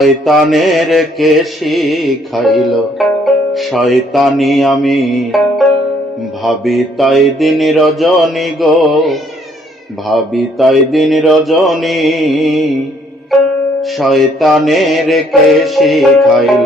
শয়তানের কেশি খাইল। শয়তানি আমি ভাবি তাই দিন রজনী গো, ভাবি তাই দিন রজনী। শয়তানের কেশি খাইল,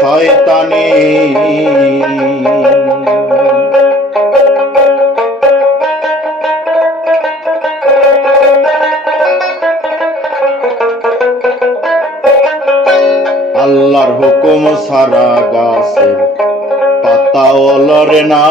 শয়তানি। আল্লাহর হুকুম সারা গাছের পাতাও লড়ে না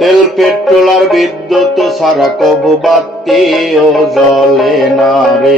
তেল, পেট্রোল আর বিদ্যুৎ সারা কবু বাতিও জ্বলে না রে।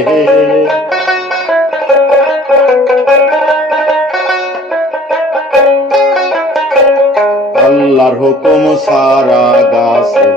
আল্লাহর হুকুম সারা গাছের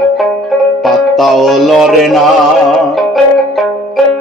পাতাও লড়ে না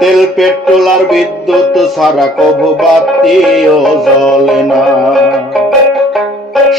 তেল পেট্রোল আর বিদ্যুৎ সারা কবু বাতিও জ্বলে না।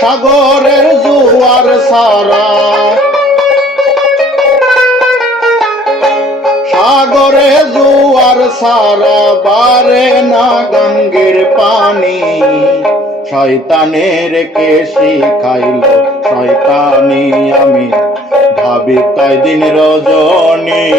সাগরের জুয়ার সারা। সাগরে জুয়ার সারা, বারে না গঙ্গের পানি। শয়তানের কেশি খাইল, শয়তানি আমি। ভাবি তাই দিন রজনী।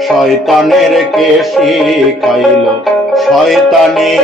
শয়তানের কেশি খাইল, শয়তানি।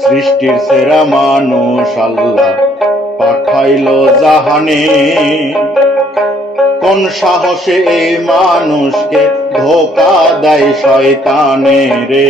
সৃষ্টির সেরা মানুষ আল্লাহ পাঠাইল জাহানে। কোন সাহসে এই মানুষকে ধোকা দেয় শয়তানে রে?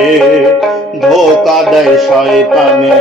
ধোকা দেয় শয়তানে।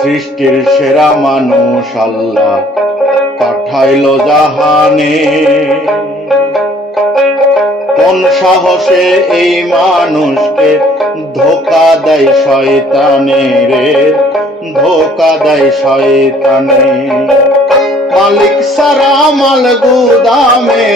সৃষ্টির সেরা মানুষ আল্লাহ পাঠাইল জাহানে। কোন সাহসে এই মানুষকে ধোকা দেয় শয়তানে রে ধোকা দেয় শয়তানে। মালিক সারা মাল গুদামে।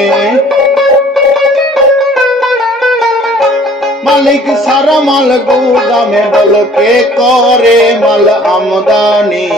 মালিক সারা মাল গুদামে বল কে করে মাল আমদানি?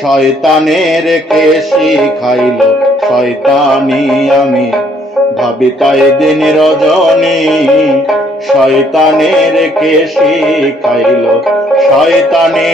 শয়তানের কেশি খাইল শয়তানি আমি ভাবি তাই দিন রজনী। শয়তানের কেশি খাইল শয়তানি।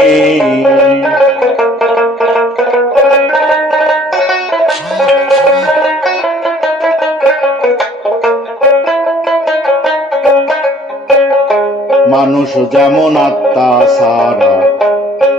মানুষ যেমন আত্মা সারা,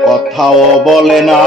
কথাও বলে না।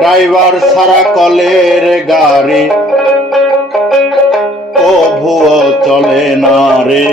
ড্রাইভার সারা কলের গাড়ি, কভুও চলে না রে,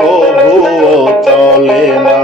কভুও চলে না।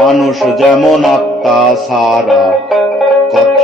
মানুষ যেমন আত্মা সারা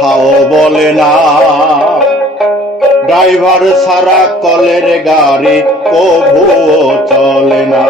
কথাও বলে না। ড্রাইভার সারা কলের গাড়ি কভুও চলে না।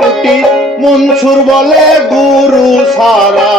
কুটি মনসুর বলে, গুরু সারা।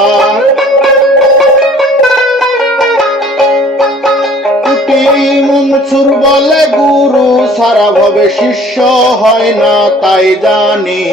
কুটি মনসুর বলে, গুরু সারা। ভাবে শিষ্য হয় না, তাই জানি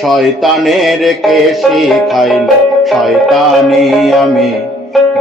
শয়তানের কেশি খাইল শয়তানি আমি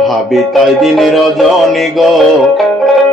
ভাবি তাই দিন রজনী গো।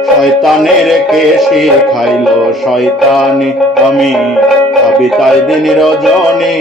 শয়তানের কেশি খাইল শয়তানি? আমি ভাবি তাই দিন রজনী।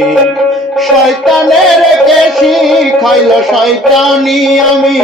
শয়তানের কেশি খাইল শয়তানি? আমি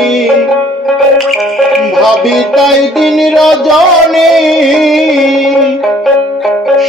ভাবি তাই দিন রজনী।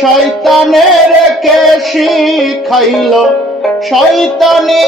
শয়তানের কেশি খাইল শয়তানি?